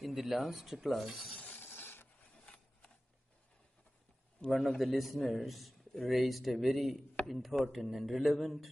In the last class, one of the listeners raised a very important and relevant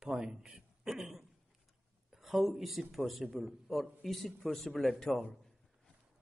point. How is it possible, or is it possible at all,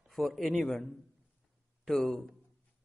for anyone to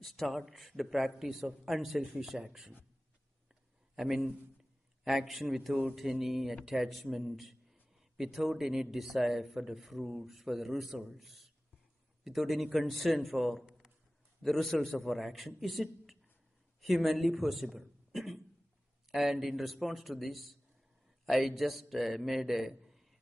start the practice of unselfish action? I mean, action without any attachment, without any desire for the fruits, for the results, without any concern for the results of our action. Is it humanly possible? and in response to this, I just uh, made a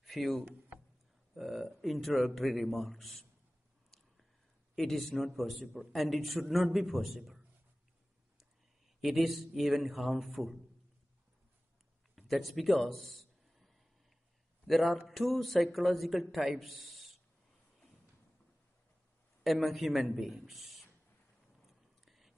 few uh, introductory remarks. It is not possible, and it should not be possible. It is even harmful. That's because there are two psychological types among human beings.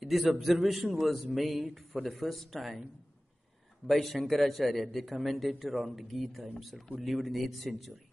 This observation was made for the first time by Shankaracharya, the commentator on the Gita himself, who lived in the 8th century.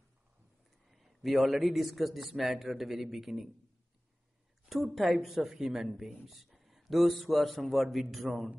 We already discussed this matter at the very beginning. Two types of human beings those who are somewhat withdrawn,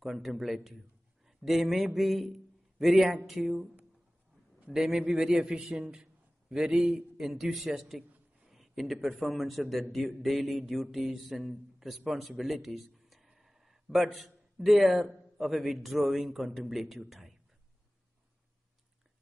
contemplative. They may be very active, they may be very efficient, very enthusiastic in the performance of their du- daily duties and responsibilities, but they are of a withdrawing contemplative type.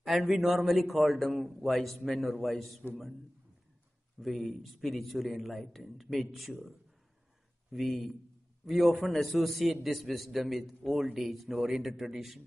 And we normally call them wise men or wise women. We spiritually enlightened, mature. We we often associate this wisdom with old age, in Oriental tradition.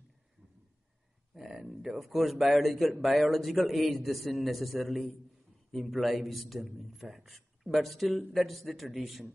And of course, biological, biological age doesn't necessarily imply wisdom, in fact. But still, that is the tradition.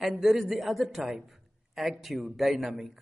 And there is the other type, active, dynamic.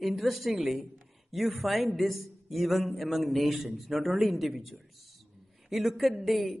Interestingly, you find this even among nations, not only individuals. You look at the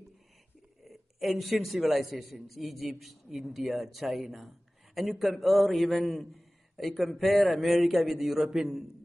ancient civilizations, Egypt, India, China, and you com- or even you compare America with European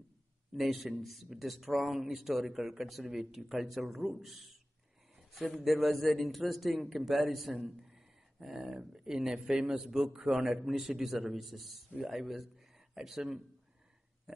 nations with the strong historical, conservative, cultural roots. So there was an interesting comparison uh, in a famous book on administrative services. I was had some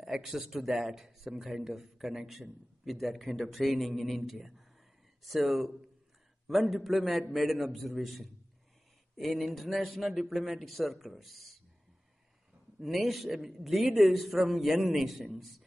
access to that, some kind of connection with that kind of training in India. So one diplomat made an observation in international diplomatic circles. Nation, leaders from young nations,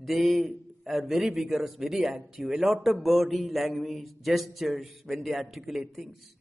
they are very vigorous, very active, a lot of body language, gestures when they articulate things.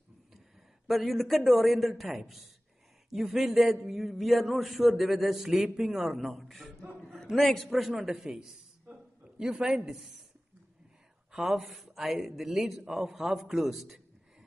But you look at the Oriental types, you feel that you, we are not sure whether they're sleeping or not. No expression on the face. You find this. Half, I, the lids are half closed.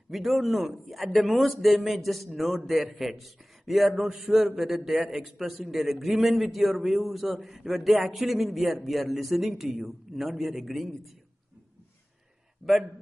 We don't know. At the most, they may just nod their heads. We are not sure whether they are expressing their agreement with your views or but they actually mean we are we are listening to you, not we are agreeing with you. But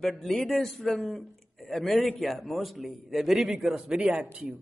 but leaders from America mostly they're very vigorous, very active.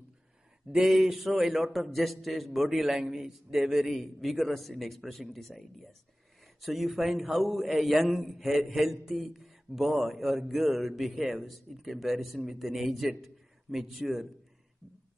They show a lot of gestures, body language. They're very vigorous in expressing these ideas. So you find how a young, he- healthy boy or girl behaves in comparison with an aged, mature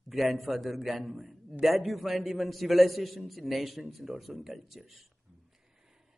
grandfather, grandmother. That you find even civilizations in nations and also in cultures.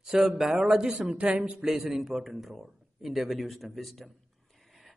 So biology sometimes plays an important role in the evolution of wisdom.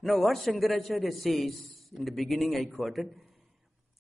Now what Shankaracharya says in the beginning I quoted,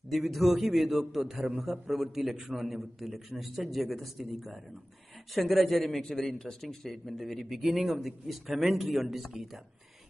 Dividhohi Vedokto Dharmaha Pravritti Lakshano Nivritti Lakshanascha Jagatastiti Karanam. Shankaracharya makes a very interesting statement at the very beginning of the, his commentary on this Gita.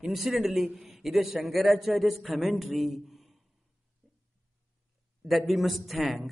Incidentally, it is Shankaracharya's commentary that we must thank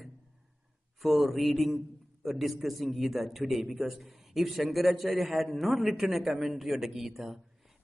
for reading or discussing Gita today because if Shankaracharya had not written a commentary on the Gita,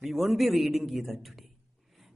we won't be reading Gita today.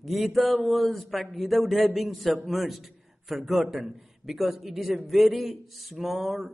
Gita was Gita would have been submerged, forgotten, because it is a very small,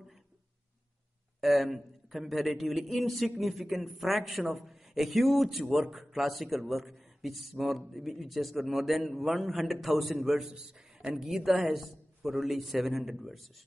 um, comparatively insignificant fraction of a huge work, classical work, which more which has got more than one hundred thousand verses, and Gita has for only 700 verses.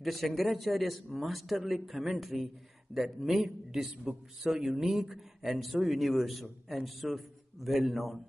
It is Shankaracharya's masterly commentary that made this book so unique and so universal and so well known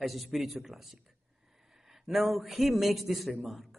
as a spiritual classic. Now, he makes this remark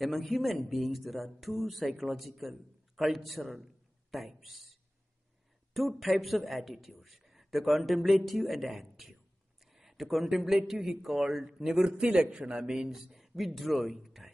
among human beings, there are two psychological, cultural types, two types of attitudes the contemplative and active. The contemplative he called nivritti lakshana means withdrawing type.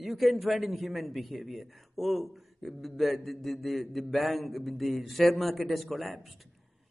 You can find in human behavior, oh, the, the, the, the bank, the share market has collapsed.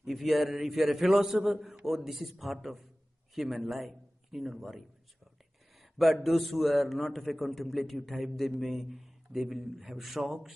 If you are if you are a philosopher, oh, this is part of human life. You don't worry much about it. But those who are not of a contemplative type, they may they will have shocks.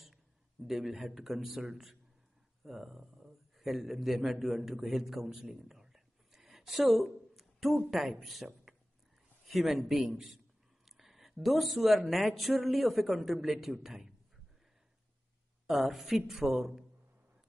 They will have to consult. Uh, health, they might do undergo health counseling and all that. So, two types of human beings. Those who are naturally of a contemplative type are fit for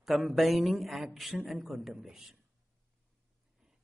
combining action and contemplation.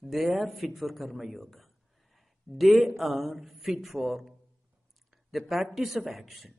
They are fit for karma yoga. They are fit for the practice of action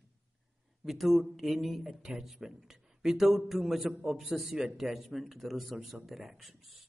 without any attachment, without too much of obsessive attachment to the results of their actions.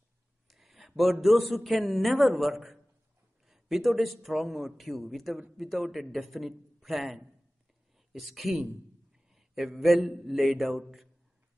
But those who can never work without a strong motive, without, without a definite plan, a scheme, a well laid out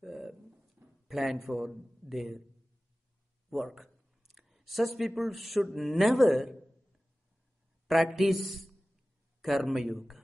uh, plan for their work. Such people should never practice karma yoga.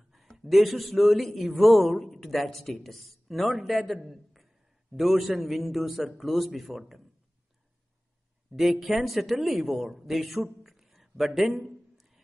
They should slowly evolve to that status. Not that the doors and windows are closed before them. They can certainly evolve. They should. But then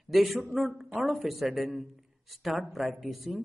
they should not all of a sudden start practicing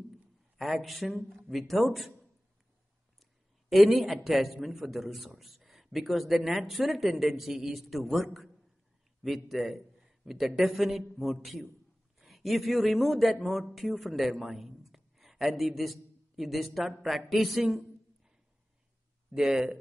action without any attachment for the results because the natural tendency is to work with a, with a definite motive. If you remove that motive from their mind and if they, if they start practicing their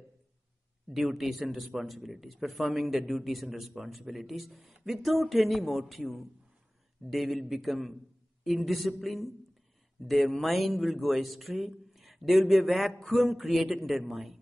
duties and responsibilities performing the duties and responsibilities without any motive they will become indisciplined their mind will go astray. There will be a vacuum created in their mind.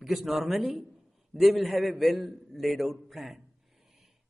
Because normally they will have a well laid out plan.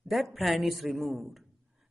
That plan is removed,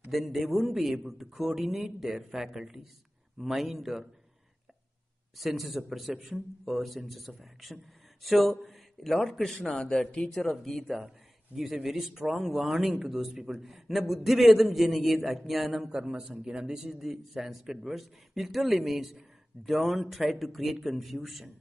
then they won't be able to coordinate their faculties, mind or senses of perception or senses of action. So, Lord Krishna, the teacher of Gita, gives a very strong warning to those people. Na buddhi vedam janayed ajnanam karma sankinam. This is the Sanskrit verse. Literally means don't try to create confusion.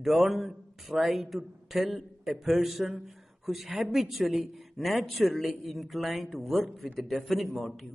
Don't try to tell a person who's habitually, naturally inclined to work with a definite motive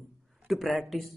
to practice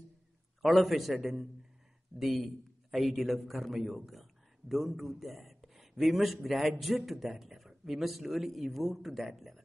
all of a sudden the ideal of karma yoga. Don't do that. We must graduate to that level. We must slowly evolve to that level.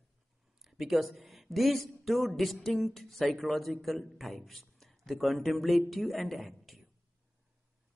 Because these two distinct psychological types, the contemplative and active,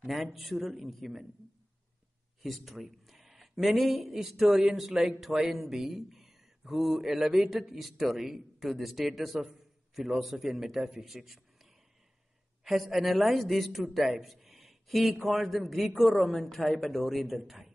natural in human history. Many historians like Toynbee, who elevated history to the status of philosophy and metaphysics, has analyzed these two types. He calls them Greco-Roman type and Oriental type.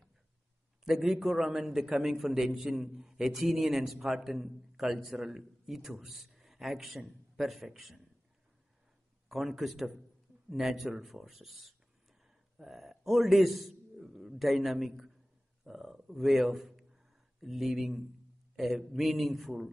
The Greco-Roman, the coming from the ancient Athenian and Spartan cultural ethos, action, perfection, conquest of natural forces. Uh, all this dynamic uh, way of living a meaningful,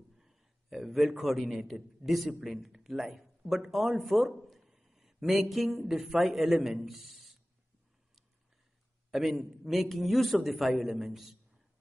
uh, well coordinated, disciplined life, but all for making the five elements I mean, making use of the five elements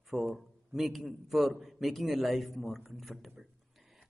for making for making a life more comfortable.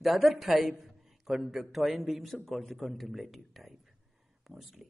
The other type, Toynbee's, are called the contemplative type, mostly.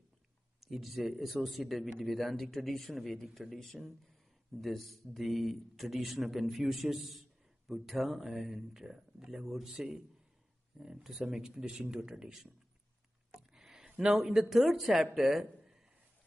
It is associated with the Vedantic tradition, Vedic tradition, this the tradition of Confucius, Buddha, and uh, the Lao and to some extent the Shinto tradition. Now, in the third chapter,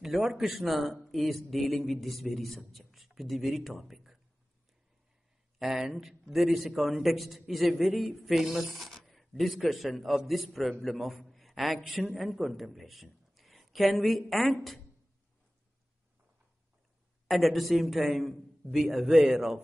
Lord Krishna is dealing with this very subject, with the very topic. And there is a context, is a very famous discussion of this problem of action and contemplation. Can we act and at the same time be aware of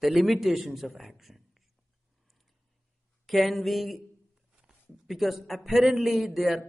the limitations of action? can we, because apparently they are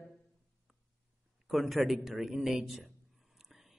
contradictory in nature.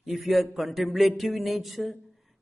If you are contemplative in nature,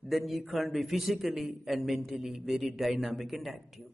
then you can't be physically and mentally very dynamic and active.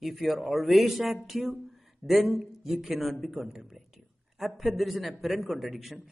If you are always active, then you cannot be contemplative. There is an apparent contradiction.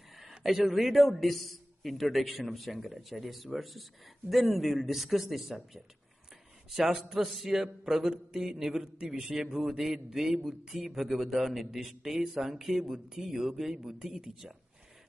I shall read out this introduction of Shankaracharya's verses, then we will discuss this subject. शास्त्रस्य प्रवृत्ति निवृत्ति विषयभूते द्वे बुद्धि भगवता निर्दिष्टे साङ्ख्ये बुद्धि योगे बुद्धि इति च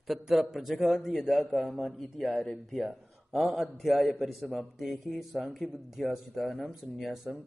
तत्र प्रजगाति यदा कामान् इति आरभ्य आ अध्याय परिसमाप्तेः साङ्ख्यबुद्ध्याश्रितानां सन्न्यासं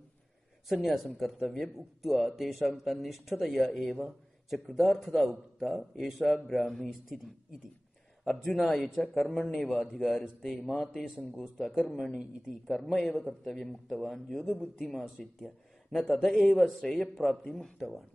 सन्न्यासं कर्तव्यम् उक्त्वा तेषां तन्निष्ठतया एव च कृतार्थता उक्ता एषा ब्राह्मी स्थिति इति। अर्जुनाय च कर्मण्येवाधिकारस्ते मा ते सङ्गोस्त अकर्मणि इति कर्म एव कर्तव्यम् उक्तवान् योगबुद्धिमाश्रित्य न तद एव श्रेयप्राप्तिम् उक्तवान्।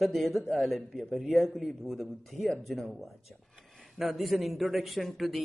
तदेतत् आलभ्य पर्याकुलीभूतबुद्धिः अर्जुन उवाच। Now is an introduction to the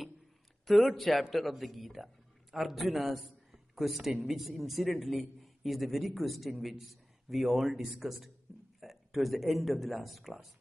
third chapter of the Gita. Arjuna's question, which incidentally is the very question which we all discussed uh, towards the end of the last class.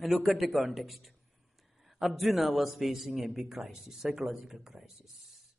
And look at the context. Arjuna was facing a big crisis, psychological crisis.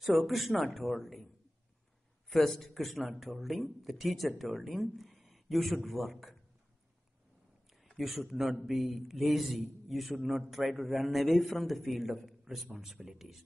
So Krishna told him, first Krishna told him, the teacher told him, you should work. You should not be lazy. You should not try to run away from the field of responsibilities.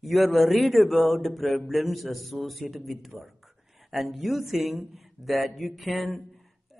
You are worried about the problems associated with work. And you think that you can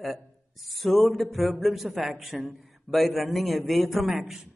uh, solve the problems of action by running away from action.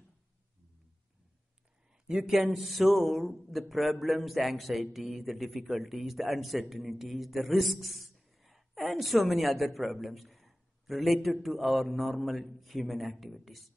You can solve the problems, the anxieties, the difficulties, the uncertainties, the risks, and so many other problems related to our normal human activities.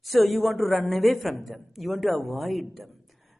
So you want to run away from them. You want to avoid them.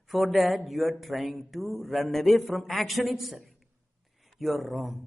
For that, you are trying to run away from action itself. You are wrong.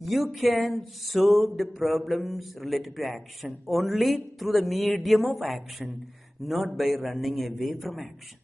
You can solve the problems related to action only through the medium of action, not by running away from action.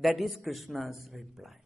That is Krishna's reply.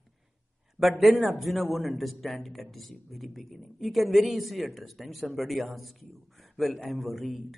But then Arjuna won't understand it at the very beginning. You can very easily understand. Somebody asks you, Well, I'm worried.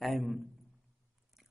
I'm,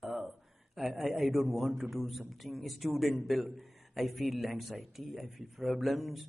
uh, I, I don't want to do something. A student will, I feel anxiety, I feel problems,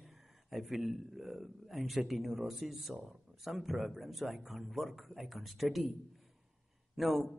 I feel uh, anxiety neurosis or some problem, so I can't work, I can't study. Now,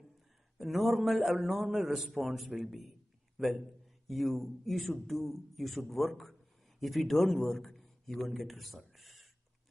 normal our normal response will be, well, you you should do, you should work. If you don't work, you won't get results.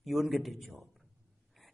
You won't get a job.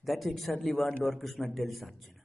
That's exactly what Lord Krishna tells Arjuna.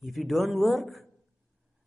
If you don't work,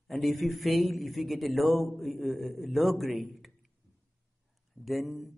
and if you fail, if you get a low, uh, low grade, then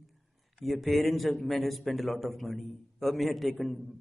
your parents may have spent a lot of money or may have taken,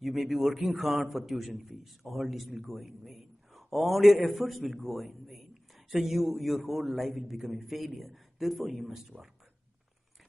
you may be working hard for tuition fees. All this will go in vain. All your efforts will go in vain. So you, your whole life will become a failure. Therefore, you must work.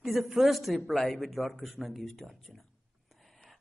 This is the first reply which Lord Krishna gives to Arjuna.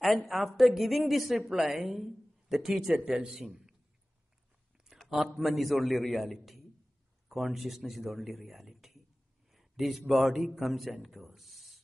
And after giving this reply, the teacher tells him, Atman is only reality. Consciousness is only reality. This body comes and goes.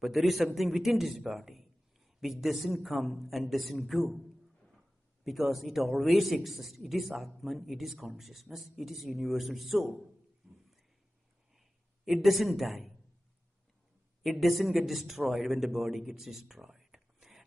But there is something within this body which doesn't come and doesn't go because it always exists. It is Atman, it is consciousness, it is universal soul. It doesn't die. It doesn't get destroyed when the body gets destroyed.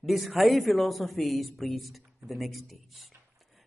This high philosophy is preached at the next stage.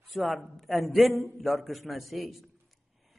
So, uh, and then Lord Krishna says,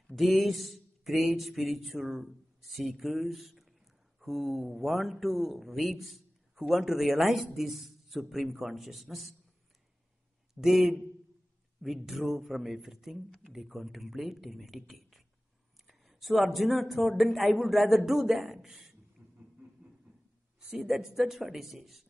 these great spiritual seekers who want to reach, who want to realize this supreme consciousness, they withdraw from everything, they contemplate, they meditate. So Arjuna thought, then I would rather do that. See, that's, that's what he says.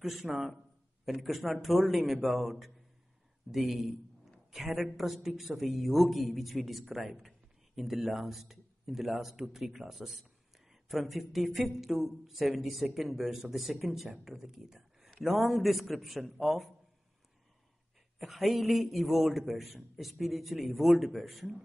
Krishna, when Krishna told him about the characteristics of a yogi, which we described in the last in the last two three classes, from 55th to 72nd verse of the second chapter of the Gita. Long description of a highly evolved person, a spiritually evolved person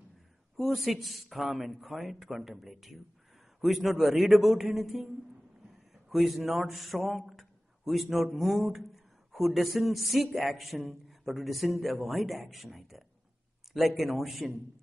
who sits calm and quiet, contemplative, who is not worried about anything, who is not shocked, who is not moved, who doesn't seek action, but who doesn't avoid action either. Like an ocean.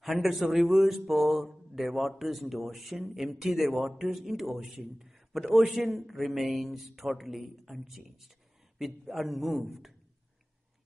Hundreds of rivers pour their waters into ocean, empty their waters into ocean, but ocean remains totally unchanged, with unmoved.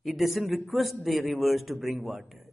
It doesn't request the rivers to bring water.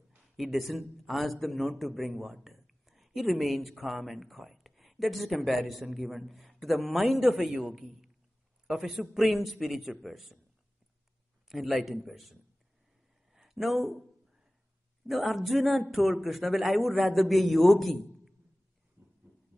It doesn't ask them not to bring water. He remains calm and quiet. That is a comparison given to the mind of a yogi, of a supreme spiritual person, enlightened person. Now, now Arjuna told Krishna, Well, I would rather be a yogi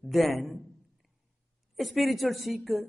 than a spiritual seeker,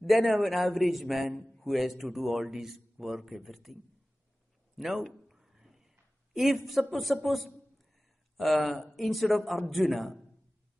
than an average man who has to do all this work, everything. Now, if suppose suppose uh, instead of Arjuna,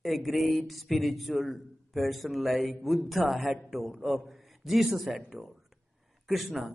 a great spiritual person like Buddha had told, or Jesus had told, Krishna,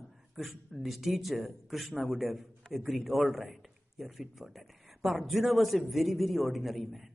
this teacher, Krishna would have agreed, all right, you are fit for that. But Arjuna was a very, very ordinary man.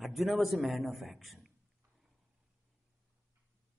Arjuna was a man of action.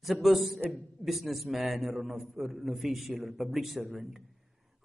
Suppose a businessman or an, or an official or public servant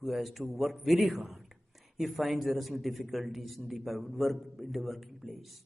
who has to work very hard, he finds there are some difficulties in the work in the working place,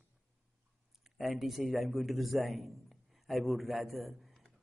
and he says, "I'm going to resign. I would rather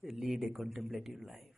lead a contemplative life."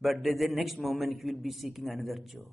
But the, the next moment, he will be seeking another job,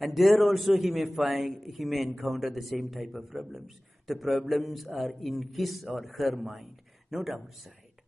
and there also he may find he may encounter the same type of problems. The problems are in his or her mind, not outside.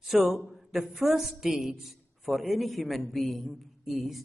So, the first stage for any human being is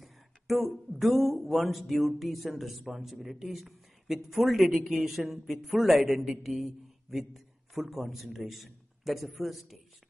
to do one's duties and responsibilities with full dedication, with full identity, with full concentration. That's the first stage.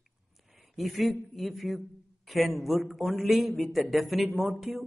If you, if you can work only with a definite motive,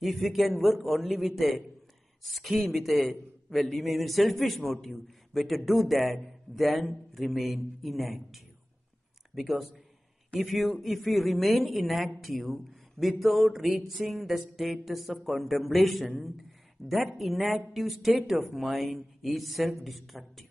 if you can work only with a scheme, with a, well, you may even selfish motive, but to do that, then remain inactive. Because if you, if you remain inactive without reaching the status of contemplation, that inactive state of mind is self destructive.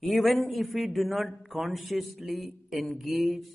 Even if we do not consciously engage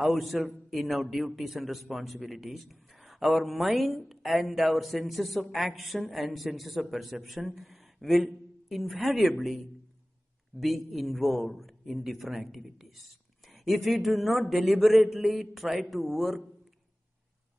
ourselves in our duties and responsibilities, our mind and our senses of action and senses of perception will invariably be involved in different activities. If we do not deliberately try to work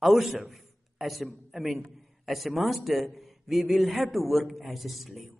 ourselves as a, I mean, as a master, we will have to work as a slave.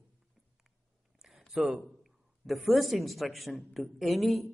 So, the first instruction to any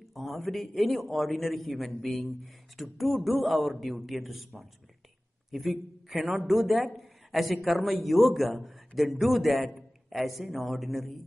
any ordinary human being is to do, our duty and responsibility. If we cannot do that as a karma yoga, then do that as an ordinary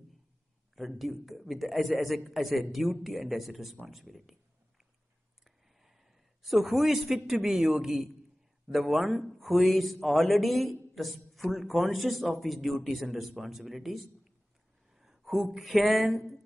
with, as, a, as, a, as a duty and as a responsibility. So, who is fit to be yogi? The one who is already full conscious of his duties and responsibilities, who can,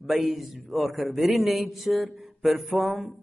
by his or her very nature, perform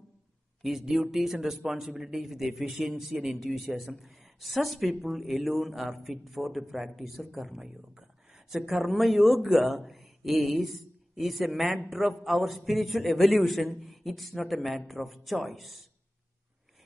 his duties and responsibilities with efficiency and enthusiasm. Such people alone are fit for the practice of karma yoga. So, karma yoga is, is a matter of our spiritual evolution, it's not a matter of choice.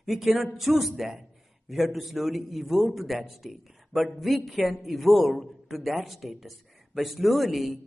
We cannot choose that. We have to slowly evolve to that state. But we can evolve to that status by slowly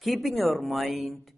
keeping our mind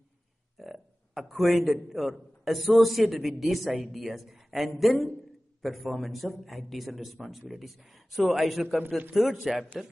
uh, acquainted or associated with these ideas and then performance of activities and responsibilities. So I shall come to the third chapter,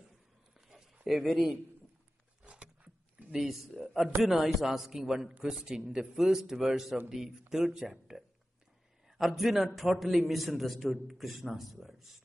a very this uh, Arjuna is asking one question in the first verse of the third chapter. Arjuna totally misunderstood Krishna's words.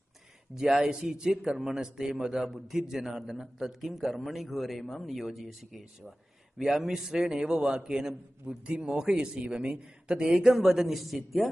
Jayasi chit karmanaste mada buddhir janardana tat kim karmani ghore mam niyojayasi kesava. व्यामिश्रेण एव वाक्येन बुद्धि मोहयसीव मे तद एकम वद निश्चित्य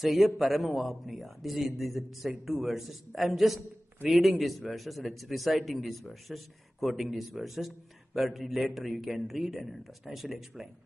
श्रेय परम वापनुया this is these are two verses i'm just reading these verses reciting these verses quoting these verses but later you can read and understand. I shall explain.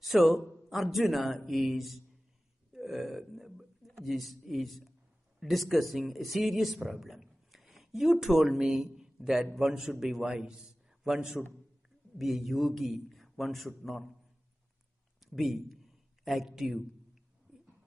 So Arjuna is uh, uh, is, is discussing a serious problem. You told me that one should be wise, one should be a yogi, one should not be active,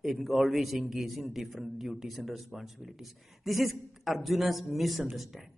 in, always engaged in different duties and responsibilities. This is Arjuna's misunderstanding.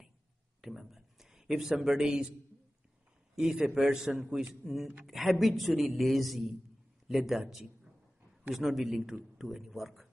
Remember, if somebody is, if a person who is habitually lazy, lethargic, is not willing to do any work,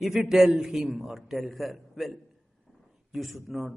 if you tell him or tell her, well, you should not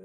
uh,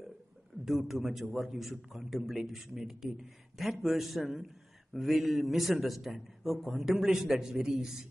do too much of work, you should contemplate, you should meditate, that person will misunderstand. Oh, contemplation, that is very easy.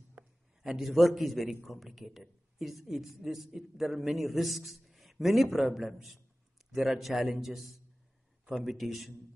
And this work is very complicated. It's, it's, this, it, there are many risks, many problems. There are challenges, competition,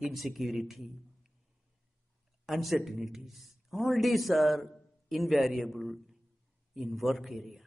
insecurity, uncertainties. All these are invariable in work area.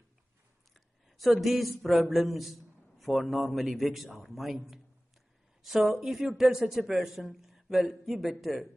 So these problems for normally vex our mind. So if you tell such a person, well, you better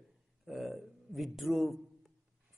uh, withdraw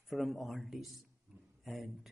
from all this and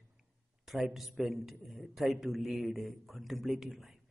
try to spend, uh, try to lead a contemplative life.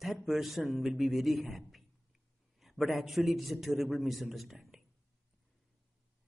That person will be very happy. But actually, it is a terrible misunderstanding.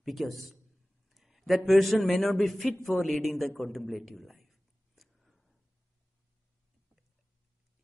Because that person may not be fit for leading the contemplative life.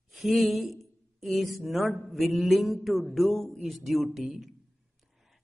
He is not willing to do his duty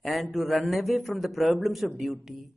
and to run away from the problems of duty,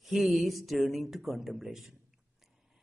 he is turning to contemplation.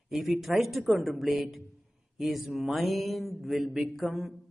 If he tries to contemplate, his mind will become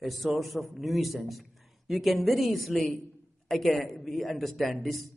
a source of nuisance. You can very easily I can understand this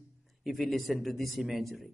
if you listen to this imagery.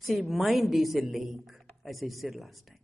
See, mind is a lake, as I said last time.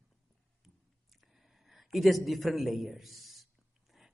It has different layers.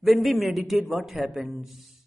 When we meditate, what happens?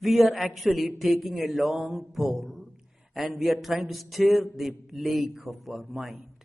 We are actually taking a long pole and we are trying to stir the lake of our mind.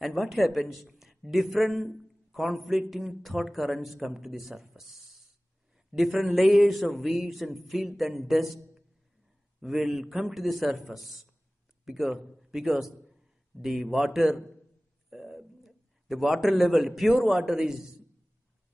And what happens? Different conflicting thought currents come to the surface. Different layers of weeds and filth and dust will come to the surface because, because the water uh, the water level pure water is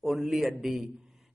only at the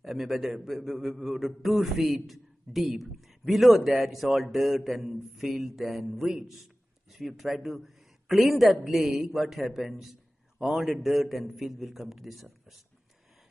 I mean by the, the two feet deep below that is all dirt and filth and weeds if you try to clean that lake, what happens? All the dirt and filth will come to the surface.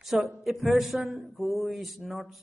So, a person who is not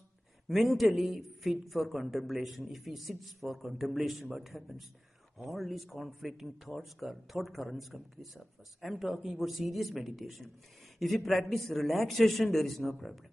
mentally fit for contemplation, if he sits for contemplation, what happens? All these conflicting thoughts, thought currents come to the surface. I'm talking about serious meditation. If you practice relaxation, there is no problem.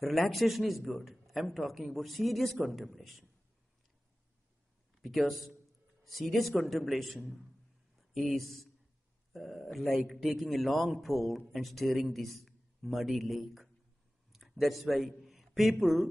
Relaxation is good. I'm talking about serious contemplation. Because serious contemplation is uh, like taking a long pole and stirring this muddy lake. That's why people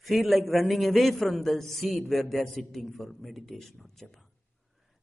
feel like running away from the seat where they are sitting for meditation or japa.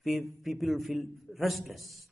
We, people feel restless.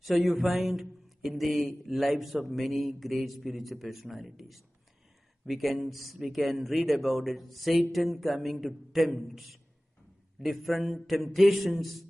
So you find in the lives of many great spiritual personalities, we can we can read about it. Satan coming to tempt different temptations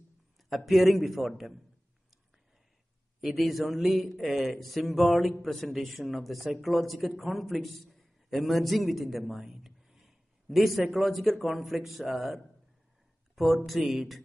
appearing before them. It is only a symbolic presentation of the psychological conflicts emerging within the mind. These psychological conflicts are portrayed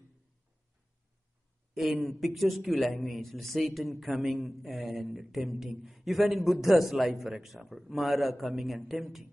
in picturesque language, Satan coming and tempting. You find in Buddha's life, for example, Mara coming and tempting.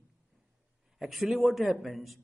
Actually, what happens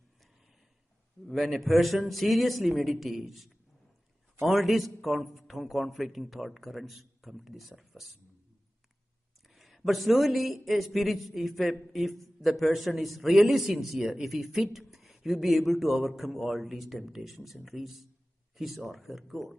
when a person seriously meditates, all these conf- conflicting thought currents come to the surface. But slowly, a spirit, if, a, if the person is really sincere, if he fit, he will be able to overcome all these temptations and reach his or her goal.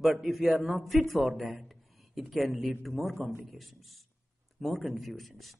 But if you are not fit for that, it can lead to more complications, more confusions.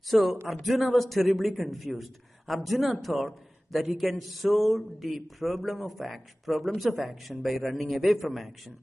So Arjuna was terribly confused. Arjuna thought that he can solve the problem of action, problems of action by running away from action.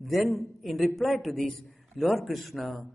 Then, in reply to this, Lord Krishna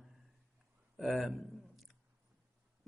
um,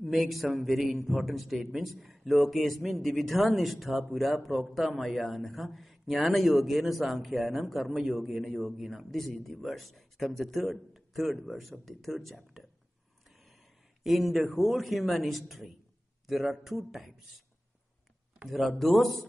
makes some very important statements. Lokesmin dividha nishtha pura prokta mayanaha jnana yogena sankhyanam karma yogena yoginam. This is the verse. It comes the third, third verse of the third chapter. In the whole human history, there are two types there are those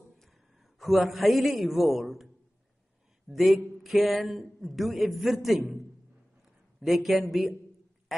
who are highly evolved, they can do everything. They can be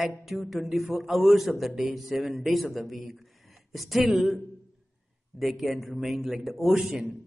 active 24 hours of the day, 7 days of the week. Still, they can remain like the ocean,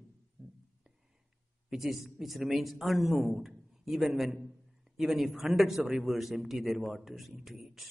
which, is, which remains unmoved even when even if hundreds of rivers empty their waters into it.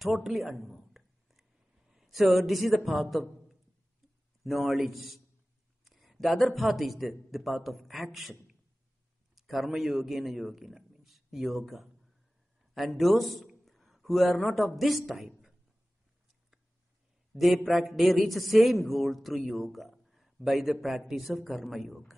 Totally unmoved. So this is the path of knowledge. The other path is the, the path of action. Karma yogena yogina means yoga. And those who are not of this type, they, they reach the same goal through yoga by the practice of karma yoga.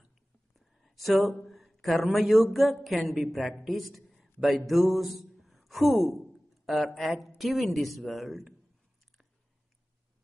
So, karma yoga can be practiced by those who are active in this world,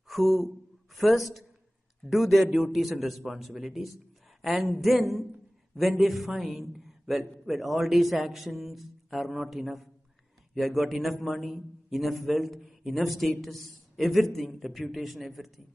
who first do their duties and responsibilities, and then when they find, well, well, all these actions are not enough. You have got enough money, enough wealth, enough status, everything, reputation, everything.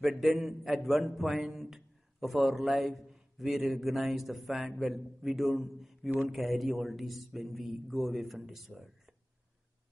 But then at one point of our life, we recognize the fact, well, we don't, we won't carry all this when we go away from this world.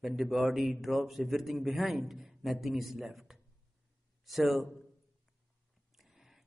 When the body drops everything behind, nothing is left. So,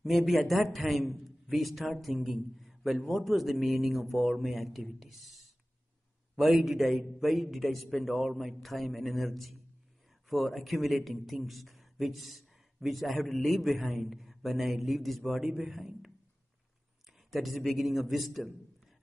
maybe at that time, we start thinking, well, what was the meaning of all my activities? Why did I, why did I spend all my time and energy for accumulating things which, which I have to leave behind when I leave this body behind? That is the beginning of wisdom,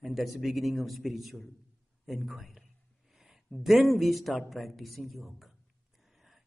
and that's the beginning of spiritual inquiry. Then we start practicing yoga.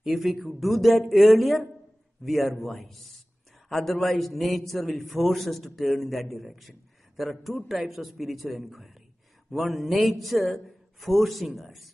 If we could do that earlier, we are wise. Otherwise, nature will force us to turn in that direction. There are two types of spiritual inquiry. One, nature forcing us,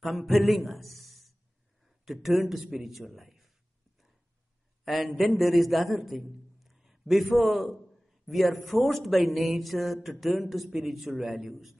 compelling us to turn to spiritual life. And then there is the other thing. Before we are forced by nature to turn to spiritual values,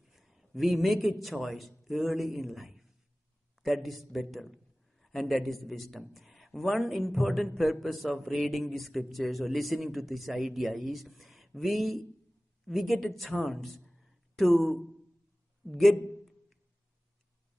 we make a choice early in life. That is better and that is wisdom. One important purpose of reading the scriptures or listening to this idea is we we get a chance to get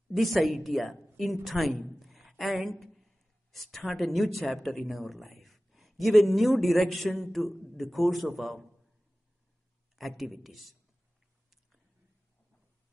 this idea in time and start a new chapter in our life. Give a new direction to the course of our activities.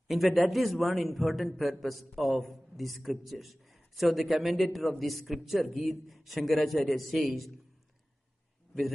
In fact, that is one important purpose of the scriptures. So, the commentator of this scripture, Geet Shankaracharya, says, with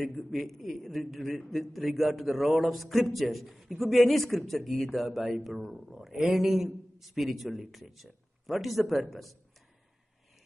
regard to the role of scriptures, it could be any scripture, Gita, Bible, or any spiritual literature. What is the purpose?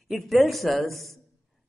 It tells us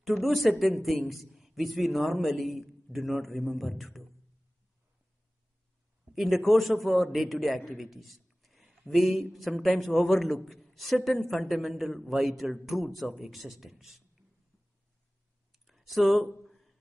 to do certain things which we normally do not remember to do. In the course of our day to day activities, we sometimes overlook certain fundamental vital truths of existence. So,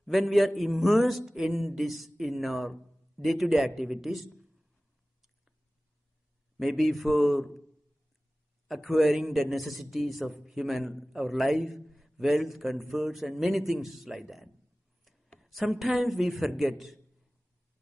when we are immersed in this in our day to day activities, maybe for acquiring the necessities of human our life, wealth, comforts, and many things like that. Sometimes we forget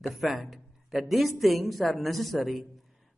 the fact that these things are necessary,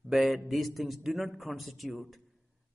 but these things do not constitute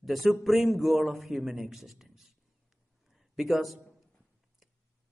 the supreme goal of human existence. Because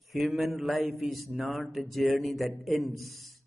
human life is not a journey that ends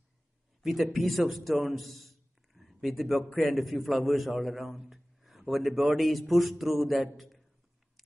with a piece of stones, with a bouquet and a few flowers all around. When the body is pushed through that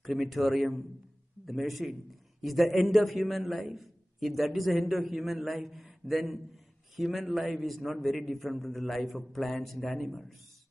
crematorium, the machine, is the end of human life? If that is the end of human life, then human life is not very different from the life of plants and animals.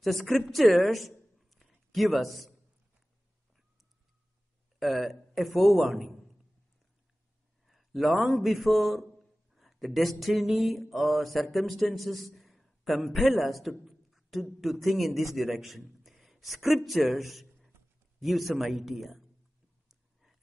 So, scriptures give us uh, a forewarning. Long before the destiny or circumstances compel us to, to, to think in this direction, scriptures give some idea.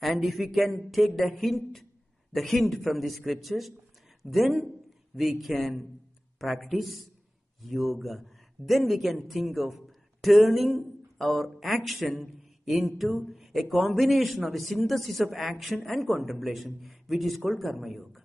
And if we can take the hint, the hint from the scriptures, then we can practice yoga. Then we can think of turning our action into a combination of a synthesis of action and contemplation, which is called karma yoga.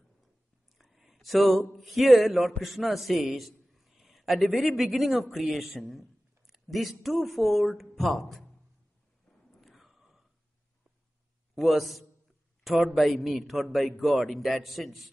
So here Lord Krishna says, at the very beginning of creation, this twofold path was taught by me, taught by God in that sense.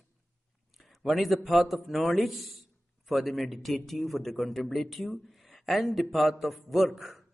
One is the path of knowledge for the meditative, for the contemplative, and the path of work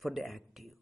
for the active.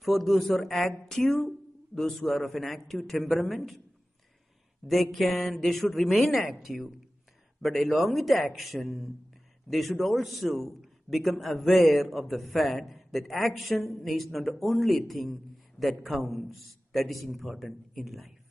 For those who are active, those who are of an active temperament, they can, they should remain active, but along with the action, they should also become aware of the fact that action is not the only thing that counts, that is important in life.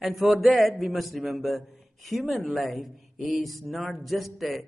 And for that, we must remember human life is not just a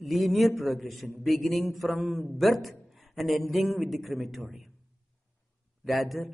linear progression, beginning from birth and ending with the crematorium. Rather,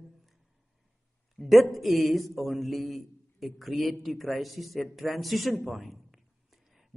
death is only a creative crisis, a transition point.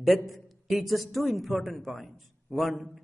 Death teaches two important points. One,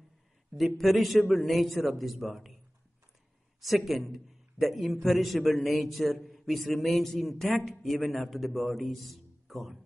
the perishable nature of this body. Second, the imperishable nature which remains intact even after the body is gone.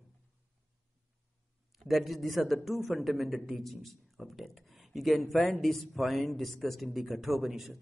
That is, these are the two fundamental teachings of death. You can find this point discussed in the Kathopanishad,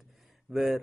where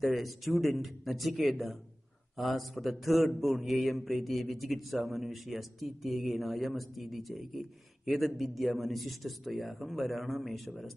the student Nachiketa asks for the third boon, Yayam Preti Vijigitsa Manushi Asti Tege Nayam Asti Dijayake Edad Vidya Manusishtastoyaham Varana Meshavara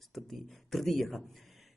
Stuti Tridiyaha.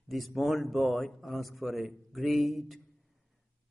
The small boy asks for a great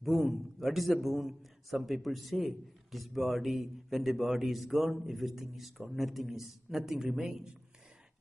boon. What is the boon? Some people say this body, when the body is gone, everything is gone, nothing is, nothing remains.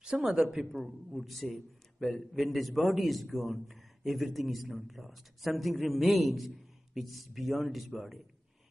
Some other people would say, well, when this body is gone, everything is not lost. Something remains which is beyond this body,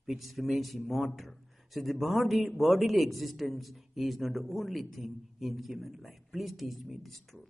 which remains immortal. So the body, bodily existence is not the only thing in human life. Please teach me this truth.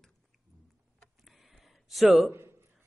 So,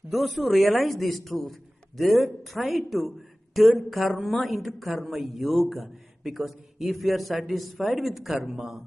those who realize this truth, they try to turn karma into karma yoga. Because if you are satisfied with karma,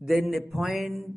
then a point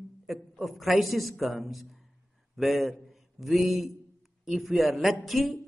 of crisis comes where we, if we are lucky,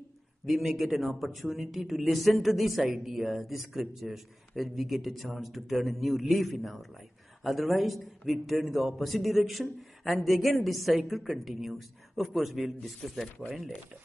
we may get an opportunity to listen to these ideas, these scriptures, where we get a chance to turn a new leaf in our life. Otherwise, we turn in the opposite direction, and again this cycle continues. Of course, we'll discuss that point later.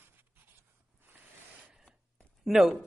Now,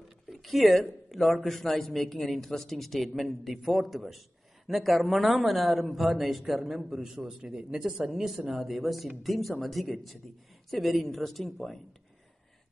here, Lord Krishna is making an interesting statement, the fourth verse. न कर्मणाम अनारंभ नैष्कर्म्यम पुरुषोस्मृते न च संन्यासनादेव सिद्धिम samadhigacchati. It's a very interesting point.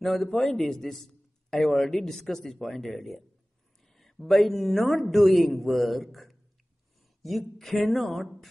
now the point is this, I have already discussed this point earlier. By not doing work, you cannot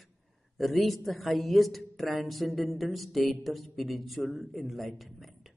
reach the highest transcendental state of spiritual enlightenment.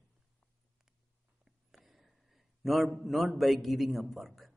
Not, not by giving up work.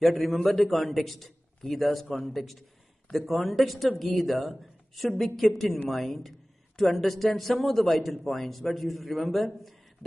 You have to remember the context, Gita's context. The context of Gita should be kept in mind to understand some of the vital points. But you should remember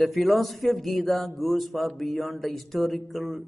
the philosophy of Gita goes far beyond the historical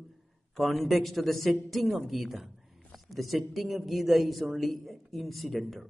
context of the setting of Gita. The setting of Gita is only incidental.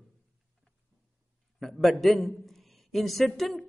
But then, in certain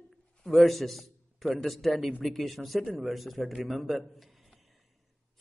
verses, to understand the implication of certain verses, we have to remember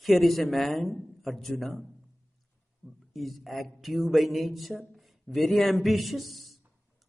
here is a man, Arjuna, is active by nature, very ambitious,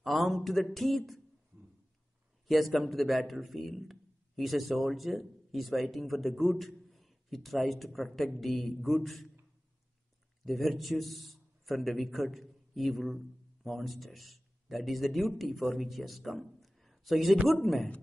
armed to the teeth. He has come to the battlefield. He is a soldier. He is fighting for the good. He tries to protect the good, the virtues from the wicked, evil monsters. That is the duty for which he has come. So he is a good man.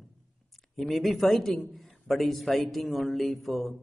He may be fighting, but he is fighting only for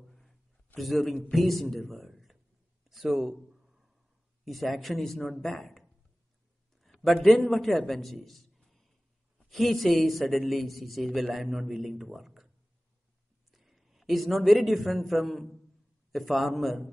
preserving peace in the world. So his action is not bad. But then what happens is, he says suddenly, he says, Well, I am not willing to work. It's not very different from a farmer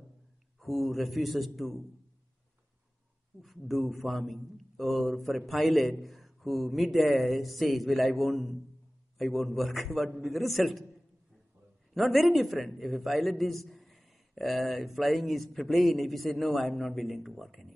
who refuses to do farming, or for a pilot who mid-air says, Well, I won't, I won't work. what will be the result? Not very different. If a pilot is uh, flying his plane, if he says, No, I am not willing to work anymore.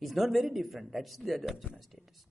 It's not very different. That's the Arjuna status.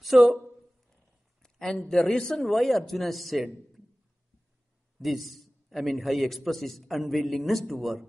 So, and the reason why Arjuna said this, I mean, how he expressed his unwillingness to work.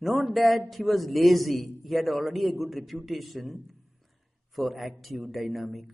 Not that he was lazy, he had already a good reputation for active, dynamic,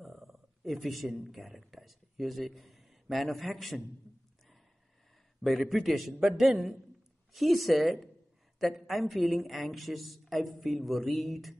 uh, efficient characters. He was a man of action by reputation. But then he said that I'm feeling anxious, I feel worried,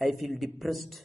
I feel depressed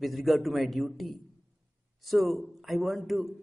with regard to my duty. So I want to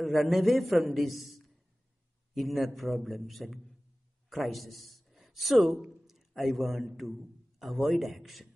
run away from these inner problems and crisis. So I want to avoid action.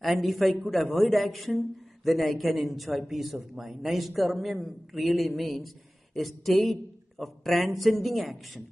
And if I could avoid action, then I can enjoy peace of mind. Naiskarmya really means a state of transcending action.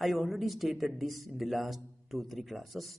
I already stated this in the last two, three classes.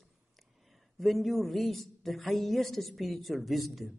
When you reach the highest spiritual wisdom,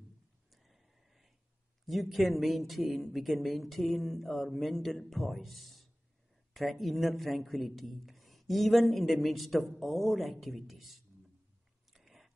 you can maintain, we can maintain our mental poise, tra- inner tranquility, even in the midst of all activities.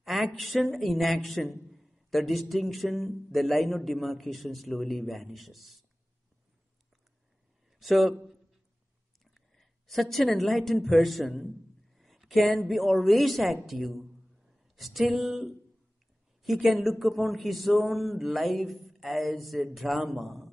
Action, inaction, the distinction, the line of demarcation slowly vanishes. So, such an enlightened person can be always active, still, he can look upon his own life as a drama.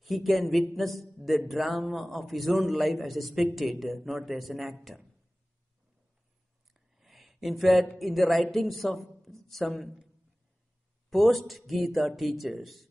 He can witness the drama of his own life as a spectator, not as an actor. In fact, in the writings of some post Gita teachers,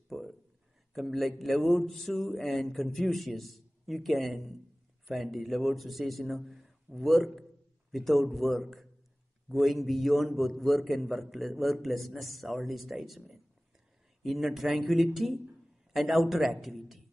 like Lao Tzu and Confucius, you can find it. Lao Tzu says, you know, work without work, going beyond both work and workless, worklessness, all these types mean. Inner tranquility and outer activity.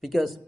Because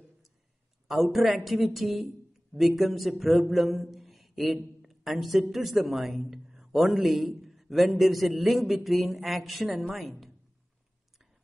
outer activity becomes a problem, it unsettles the mind only when there is a link between action and mind.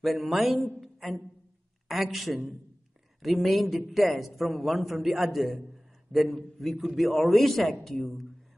When mind and action remain detached from one from the other, then we could be always active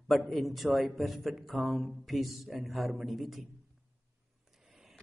but enjoy perfect calm, peace, and harmony within.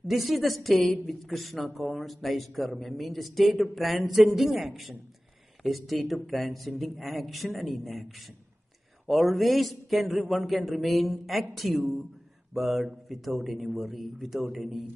This is the state which Krishna calls Naiskarmya, means a state of transcending action, a state of transcending action and inaction. Always can one can remain active, but without any worry, without any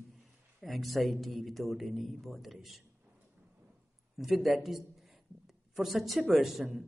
anxiety, without any botheration. In fact, that is for such a person,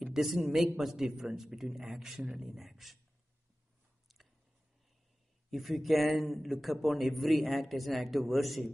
it doesn't make much difference between action and inaction. If you can look upon every act as an act of worship,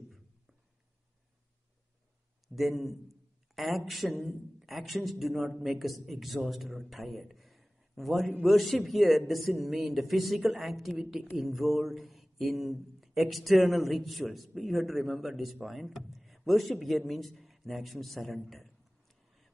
then action actions do not make us exhausted or tired. Worship here doesn't mean the physical activity involved in external rituals. You have to remember this point. Worship here means an action surrender.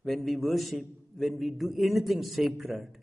When we worship, when we do anything sacred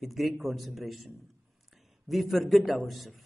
with great concentration, we forget ourselves.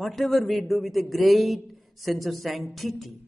Whatever we do with a great sense of sanctity,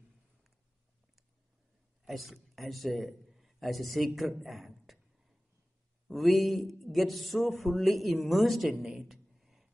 as, as, a, as a sacred act, we get so fully immersed in it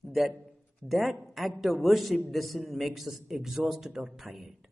that that act of worship doesn't make us exhausted or tired.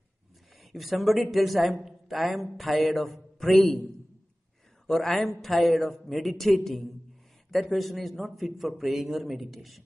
If somebody tells I am I am tired of praying or I am tired of meditating, that person is not fit for praying or meditation.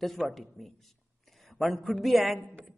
That's what it means. One could be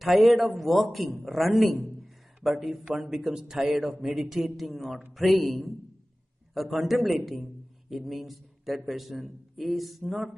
tired of walking, running, but if one becomes tired of meditating or praying or contemplating, it means that person is not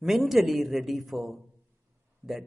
mentally ready for that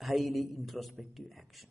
highly introspective action.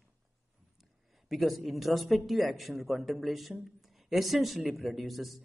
Because introspective action or contemplation essentially produces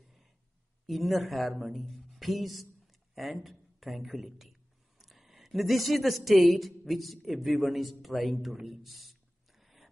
inner harmony, peace, and tranquility. This is the state which everyone is trying to reach.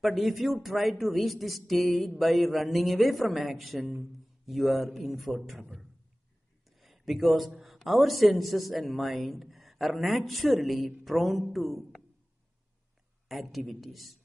But if you try to reach this state by running away from action, you are in for trouble. Because our senses and mind are naturally prone to activities.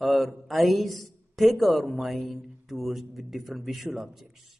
Our eyes take our mind towards different visual objects.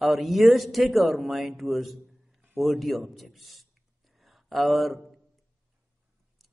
Our ears take our mind towards audio objects. Our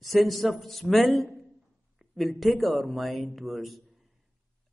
sense of smell will take our mind towards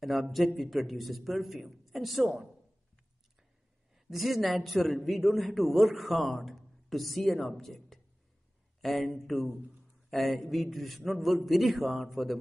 an object which produces perfume, and so on. This is natural. We don't have to work hard to see an object, and to uh, we should not work very hard for the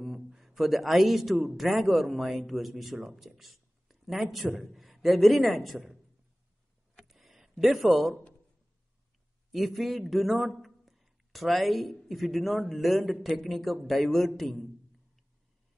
for the eyes to drag our mind towards visual objects. Natural. They are very natural. Therefore, if we do not try, if you do not learn the technique of diverting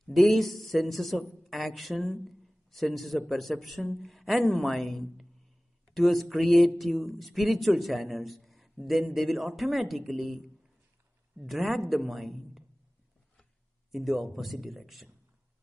these senses of action, senses of perception, and mind towards creative spiritual channels, then they will automatically drag the mind in the opposite direction.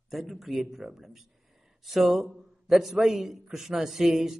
That will create problems. So that's why Krishna says,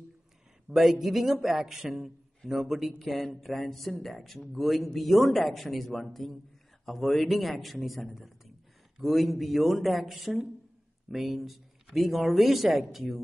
by giving up action, nobody can transcend action. Going beyond action is one thing, avoiding action is another thing. Going beyond action means being always active,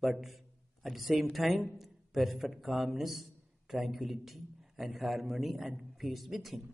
but at the same time, perfect calmness, tranquility, and harmony and peace within.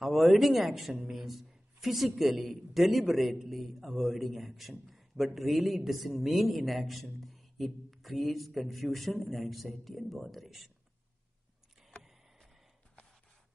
Avoiding action means physically, deliberately avoiding action, but really it doesn't mean inaction. It creates confusion and anxiety and botheration.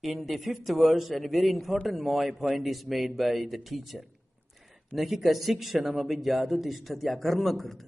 In the fifth verse, a very important point is made by the teacher. Tishtati akarma krita.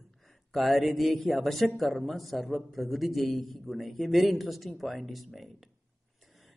Karyadehi avashak karma sarva pragudi jayihi gunaihi. A very interesting point is made.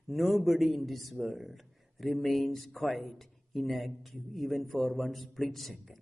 Nobody in this world remains quiet, inactive, even for one split second.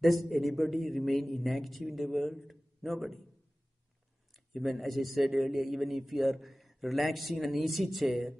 Does anybody remain inactive in the world? Nobody. Even as I said earlier, even if you are relaxing in an easy chair,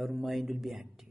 our mind will be active.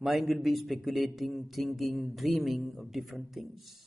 Mind will be speculating, thinking, dreaming of different things.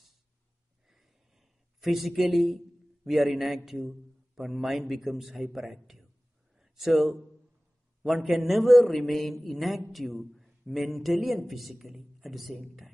Physically, we are inactive, but mind becomes hyperactive. So, one can never remain inactive mentally and physically at the same time.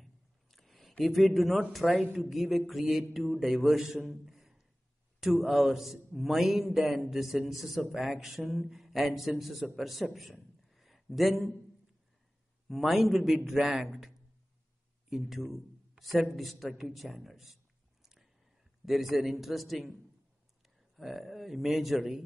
If we do not try to give a creative diversion to our mind and the senses of action and senses of perception, then mind will be dragged into self destructive channels. There is an interesting uh, imagery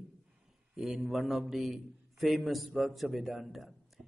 in one of the famous works of Vedanta.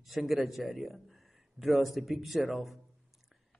Shankaracharya draws the picture of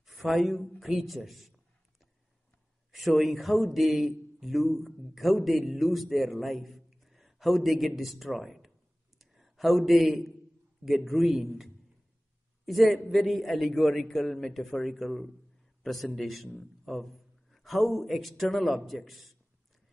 five creatures showing how they lose, how they lose their life, how they get destroyed, how they get ruined. It's a very allegorical, metaphorical presentation of how external objects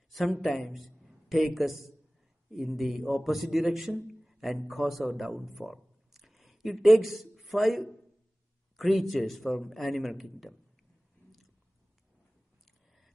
sometimes take us in the opposite direction and cause our downfall. It takes five creatures from animal kingdom.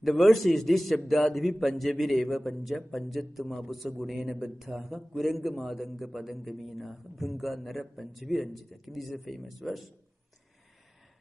The verse is this Shabdadhivi Panjavireva Panja Panjattumabusa Gunena Baddhaha Guranga Madanga Padanga Minaha Bhunga Nara Panjaviranjita. This is a famous verse.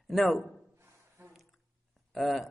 Now, uh,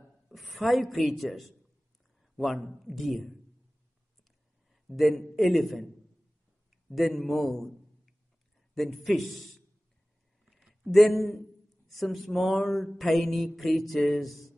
five creatures. One, deer. Then elephant. Then mole. Then fish. Then some small tiny creatures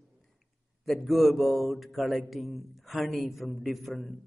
that go about collecting honey from different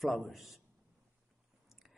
flowers.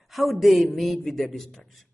How they meet with their destruction.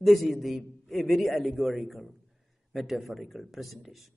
This is the a very allegorical, metaphorical presentation.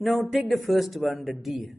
Now take the first one, the deer.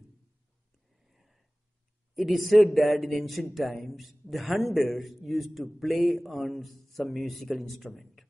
It is said that in ancient times the hunters used to play on some musical instrument.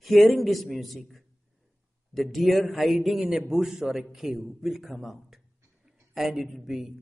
Hearing this music, the deer hiding in a bush or a cave will come out and it will be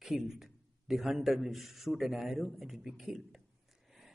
killed. The hunter will shoot an arrow and it will be killed.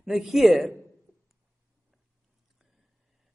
Now, here,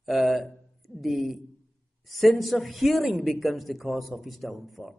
uh, the sense of hearing becomes the cause of his downfall.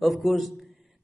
Of course,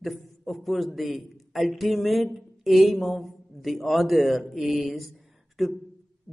the, of course, the ultimate aim of the author is to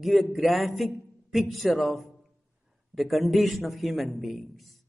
give a graphic picture of the condition of human beings.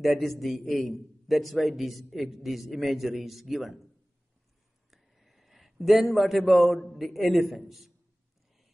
That is the aim. That's why this, this imagery is given. Then what about the elephants?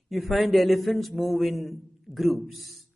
You find elephants move in groups,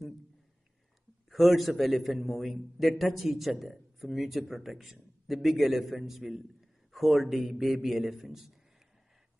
herds of elephant moving. They touch each other for mutual protection. The big elephants will hold the baby elephants.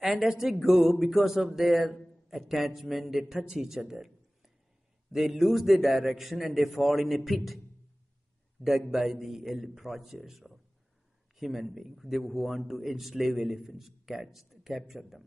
And as they go, because of their attachment, they touch each other. They lose their direction and they fall in a pit dug by the approachers or human beings they who want to enslave elephants, catch, capture them.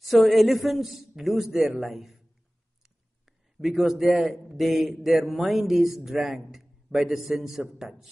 So elephants lose their life because they, they, their mind is dragged by the sense of touch.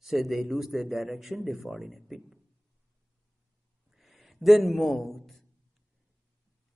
So they lose their direction, they fall in a pit. Then moth,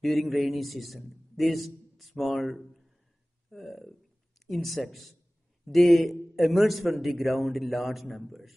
during rainy season, these small uh, insects, they emerge from the ground in large numbers.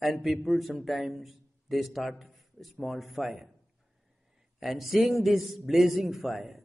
And people sometimes, they start a small fire. And seeing this blazing fire,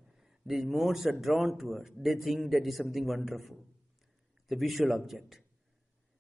these moths are drawn towards. They think that is something wonderful, the visual object.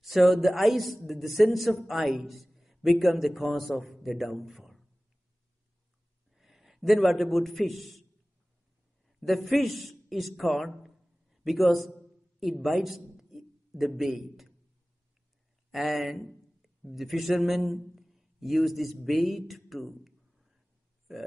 So the eyes, the, the sense of eyes, become the cause of the downfall. Then what about fish? The fish is caught because it bites the bait, and the fishermen use this bait to uh,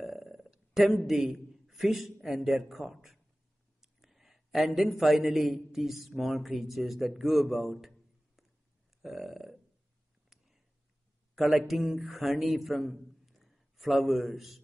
tempt the fish and they're caught. And then finally, these small creatures that go about uh, collecting honey from flowers,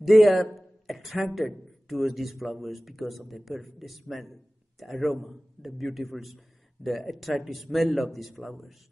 they are attracted towards these flowers because of the, perf- the smell, the aroma, the beautiful, the attractive smell of these flowers.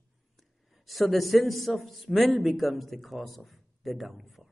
So the sense of smell becomes the cause of the downfall.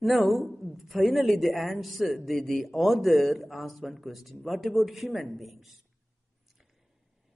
Now, finally, the answer, the, the author asks one question what about human beings?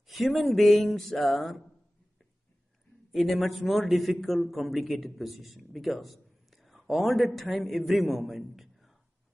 Human beings are in a much more difficult, complicated position because all the time, every moment,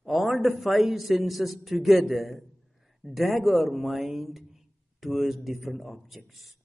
all the five senses together drag our mind towards different objects.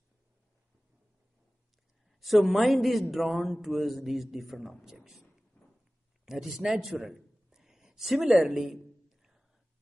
So, mind is drawn towards these different objects. That is natural. Similarly,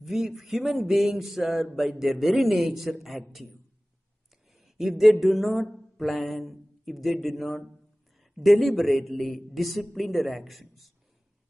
we human beings are by their very nature active. If they do not plan, if they do not deliberately discipline their actions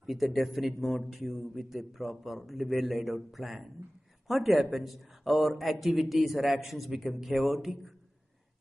with a definite motive, with a proper, well laid out plan, what happens? Our activities or actions become chaotic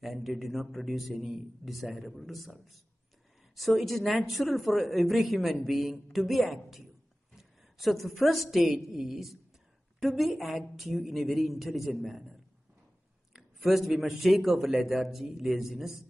and they do not produce any desirable results. So it is natural for every human being to be active. So the first stage is to be active in a very intelligent manner. First, we must shake off lethargy, laziness,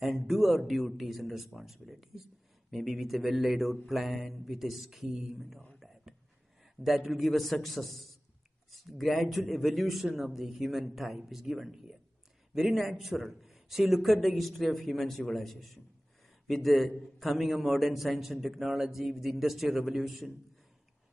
and do our duties and responsibilities, maybe with a well laid out plan, with a scheme, and all that. That will give us success. Gradual evolution of the human type is given here. Very natural. See, look at the history of human civilization with the coming of modern science and technology, with the industrial revolution,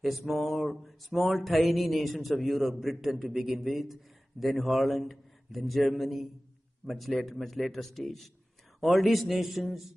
a small, small, tiny nations of Europe, Britain to begin with, then Holland, then Germany, much later, much later stage. All these nations,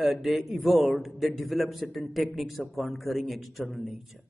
uh, they evolved, they developed certain techniques of conquering external nature.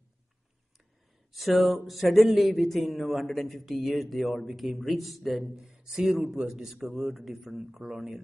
So suddenly, within 150 years, they all became rich. Then sea route was discovered to different colonial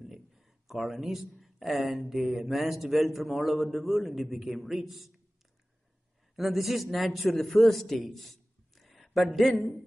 colonies, and they amassed wealth from all over the world and they became rich. Now, this is naturally the first stage. But then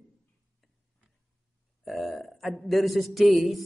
uh, there is a stage,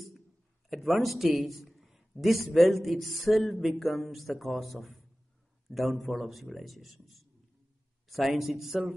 at one stage, this wealth itself becomes the cause of downfall of civilizations. Science itself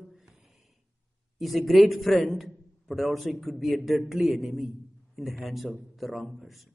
is a great friend, but also it could be a deadly enemy in the hands of the wrong person.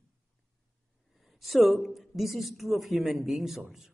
So, this is true of human beings also.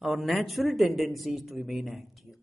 Our natural tendency is to remain active.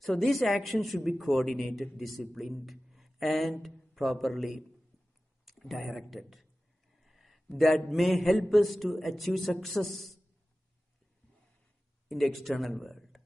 So, these actions should be coordinated, disciplined, and properly directed. That may help us to achieve success in the external world.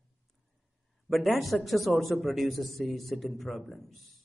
But that success also produces certain problems.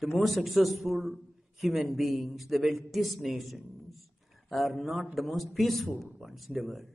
The most successful human beings, the wealthiest nations, are not the most peaceful ones in the world.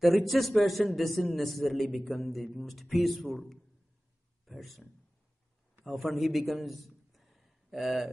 The richest person doesn't necessarily become the most peaceful person. Often he becomes uh,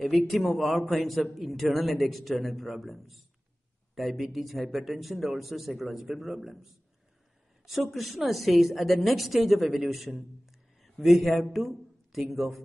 a victim of all kinds of internal and external problems. Diabetes, hypertension, also psychological problems. So Krishna says at the next stage of evolution, we have to think of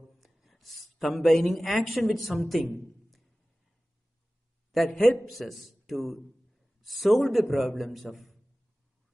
combining action with something that helps us to solve the problems of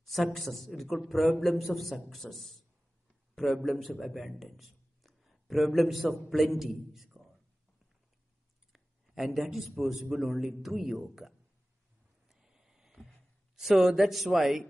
success. It is called problems of success, problems of abundance, problems of plenty. And that is possible only through yoga. So that's why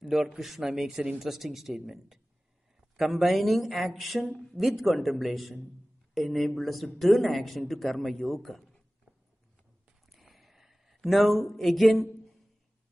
Lord Krishna makes an interesting statement. Combining action with contemplation enables us to turn action to karma yoga. Now, again,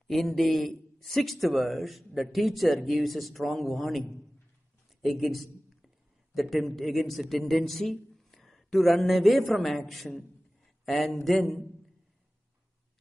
in the sixth verse, the teacher gives a strong warning against the, against the tendency to run away from action and then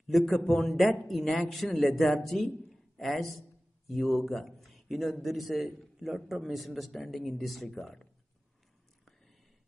look upon that inaction, lethargy, as yoga. You know, there is a lot of misunderstanding in this regard.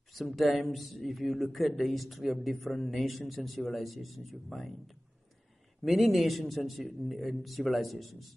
Sometimes, if you look at the history of different nations and civilizations, you find many nations and civilizations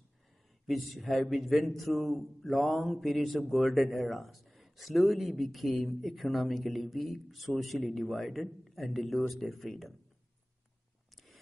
which have which went through long periods of golden eras slowly became economically weak, socially divided, and they lost their freedom.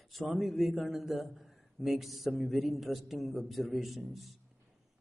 Swami Vivekananda makes some very interesting observations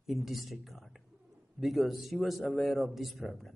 in this regard because he was aware of this problem.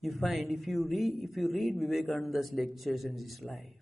You find if you read if you read Vivekananda's lectures and his life,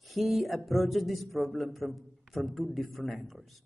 he approaches this problem from, from two different angles.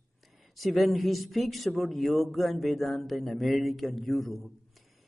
See, when he speaks about yoga and Vedanta in America and Europe,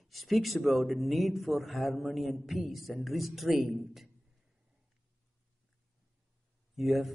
he speaks about the need for harmony and peace and restraint. You have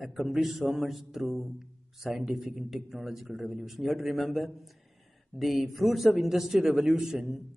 accomplished so much through scientific and technological revolution. You have to remember the fruits of industrial revolution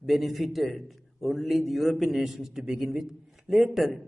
benefited only the European nations to begin with. Later,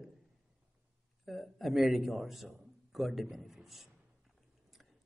uh, America also got the benefits.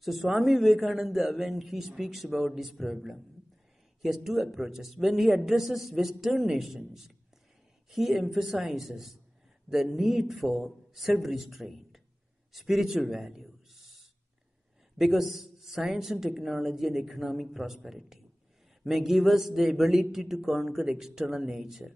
So Swami Vivekananda, when he speaks about this problem, he has two approaches. When he addresses Western nations, he emphasizes the need for self-restraint, spiritual values, because science and technology and economic prosperity may give us the ability to conquer external nature,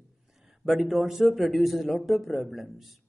but it also produces a lot of problems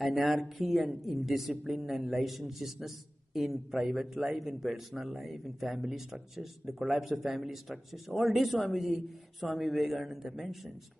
anarchy and indiscipline and licentiousness in private life, in personal life, in family structures, the collapse of family structures. All this Swamiji, Swami Vivekananda mentions.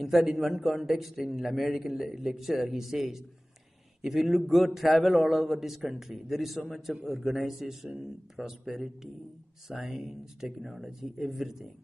In fact, in one context, in American lecture, he says, if you look, go travel all over this country, there is so much of organization, prosperity, science, technology, everything.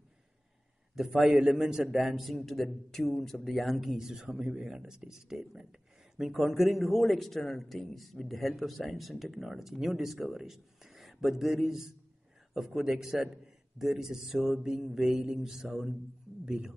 The five elements are dancing to the tunes of the Yankees, Swami Vivekananda's statement. I mean, conquering the whole external things with the help of science and technology, new discoveries. But there is, of course, except there is a sobbing, wailing sound below.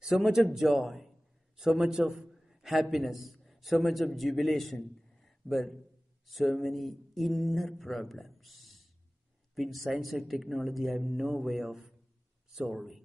So much of joy, so much of happiness, so much of jubilation, but so many inner problems which science and technology have no way of solving.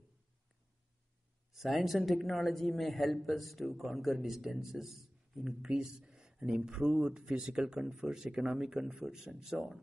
Science and technology may help us to conquer distances, increase and improve physical comforts, economic comforts, and so on.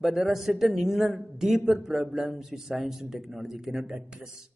But there are certain inner, deeper problems which science and technology cannot address.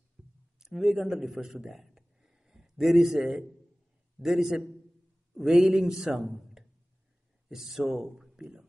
Vivekananda refers to that. There is a there is a wailing sound, a sob below.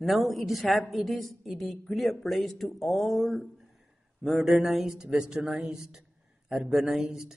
Now it is hap- it is it equally applies to all modernized, westernized, urbanized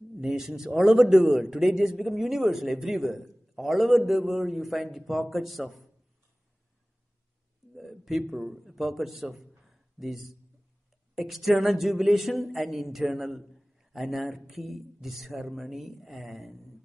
nations all over the world. Today it has become universal everywhere. All over the world you find the pockets of uh, people, pockets of this external jubilation and internal anarchy, disharmony, and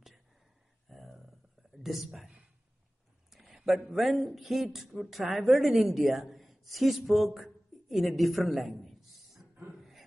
uh, despair. But when he traveled in India, he spoke in a different language.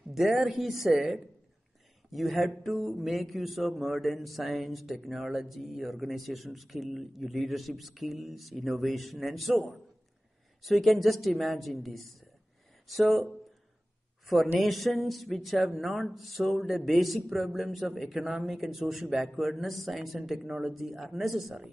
There he said, you have to make use of modern science, technology, organization skill, your leadership skills, innovation, and so on. So you can just imagine this. So for nations which have not solved the basic problems of economic and social backwardness, science and technology are necessary.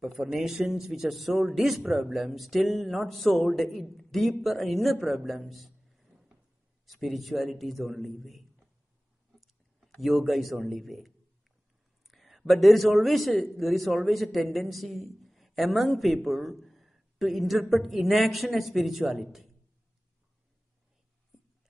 But for nations which have solved these problems, still not solved the deeper and inner problems, spirituality is the only way. Yoga is only way. But there is always a, there is always a tendency among people to interpret inaction as spirituality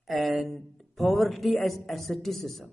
and poverty as asceticism.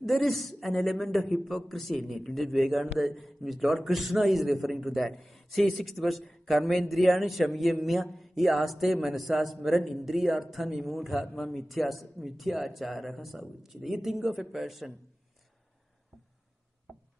There is an element of hypocrisy in it. Vivekananda, Lord Krishna is referring to that. See, sixth verse, Karmendriyani Shamyamya i aste manasasmaran indriyarthan vimudhatma mithyacharaha sauchida. You think of a person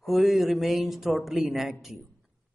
who remains totally inactive.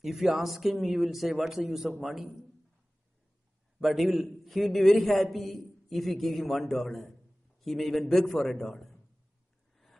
If you ask him, he will say, What's the use of money? But he will, he will be very happy if you give him one dollar. He may even beg for a dollar.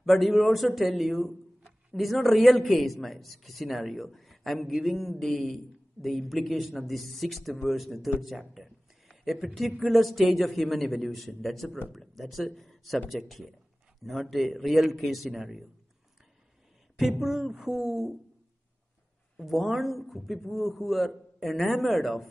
But he will also tell you, this is not a real case, my scenario. I'm giving the, the implication of this sixth verse in the third chapter. A particular stage of human evolution, that's a problem. That's a subject here, not a real case scenario. People who want, people who are enamored of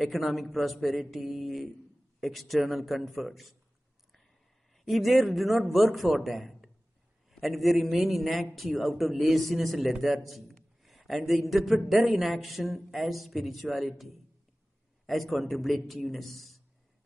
economic prosperity, external comforts, if they do not work for that, and if they remain inactive out of laziness and lethargy, and they interpret their inaction as spirituality, as contemplativeness,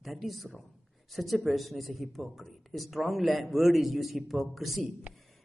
that is wrong. Such a person is a hypocrite. A strong word is used hypocrisy.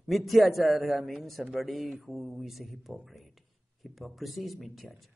Mithyachara means somebody who is a hypocrite. Hypocrisy is mithyachara.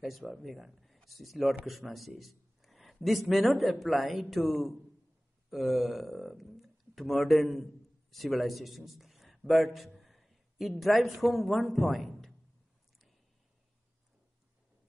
That's what Lord Krishna says. This may not apply to uh, to modern civilizations. But it drives home one point.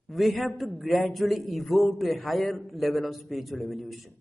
We have to gradually evolve to a higher level of spiritual evolution.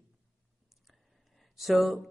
So,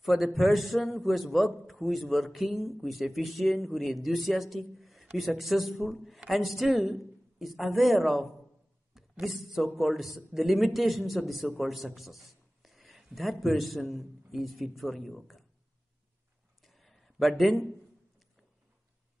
for the person who has worked, who is working, who is efficient, who is enthusiastic, who is successful, and still is aware of this so-called the limitations of the so-called success, that person is fit for yoga. But then,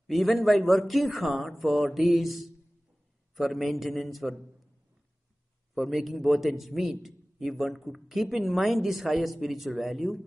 even while working hard for these, for maintenance, for, for making both ends meet, if one could keep in mind this higher spiritual value,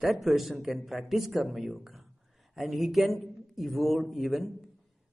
that person can practice karma yoga and he can evolve even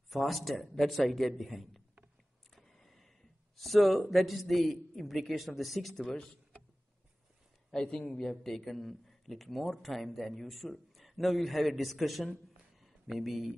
faster. That's the idea behind. So that is the implication of the sixth verse. I think we have taken a little more time than usual. Now we'll have a discussion. Maybe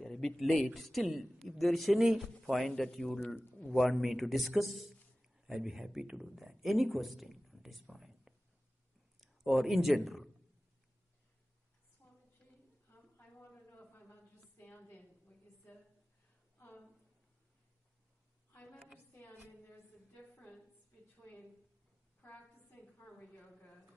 we are a bit late. Still, if there is any point that you want me to discuss, I'll be happy to do that. Any question on this point? Or in general?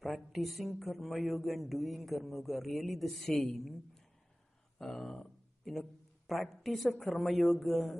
Practicing karma yoga and doing karma yoga are really the same. Uh, you know, practice of karma yoga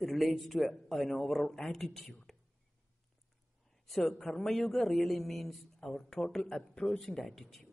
relates to a, an overall attitude. So, karma yoga really means our total approach and attitude.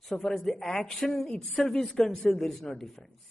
So far as the action itself is concerned, there is no difference.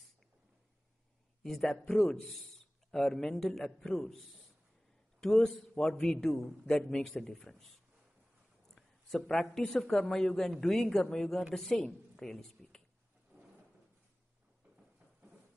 It is the approach, our mental approach towards what we do that makes the difference. So practice of karma yoga and doing karma yoga are the same, really speaking.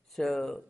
So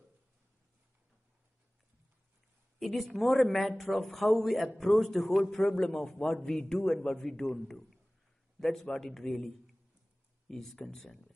it is more a matter of how we approach the whole problem of what we do and what we don't do. That's what it really is concerned with.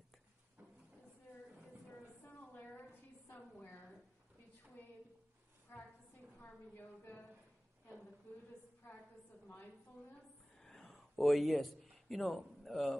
Oh, yes. You know, uh,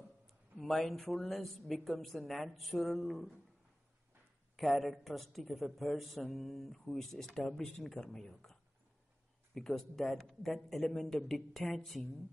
mindfulness becomes a natural characteristic of a person who is established in Karma Yoga. Because that, that element of detaching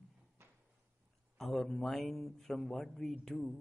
our mind from what we do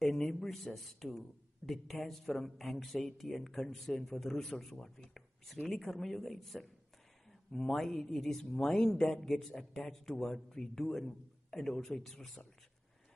enables us to detached from anxiety and concern for the results of what we do. It's really Karma Yoga itself. My, it is mind that gets attached to what we do and, and also its result.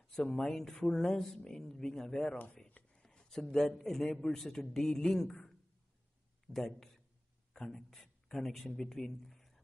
So mindfulness means being aware of it. So that enables us to de-link that connect, connection between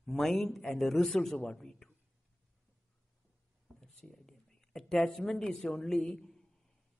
mind and the results of what we do. That's the idea. Attachment is only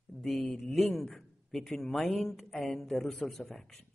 the link between mind and the results of actions.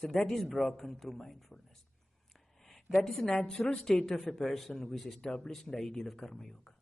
So that is broken through mindfulness. That is a natural state of a person who is established in the ideal of Karma Yoga.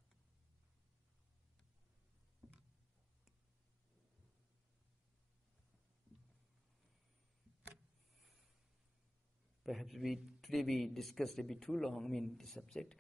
Perhaps we today we discussed a bit too long. I mean the subject.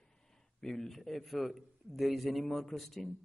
We will. If uh, there is any more question,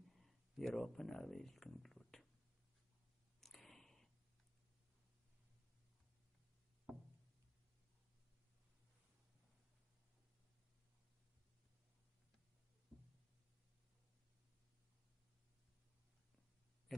we are open. I will conclude.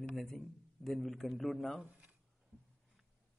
Anything? Then we'll conclude now.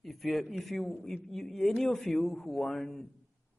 If you, if you, if you, any of you who want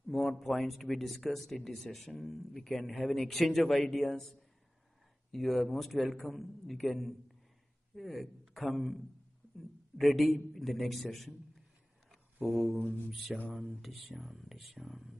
more points to be discussed in this session, we can have an exchange of ideas. You are most welcome. You can uh, come ready in the next session. Om Shanti Shanti Shanti.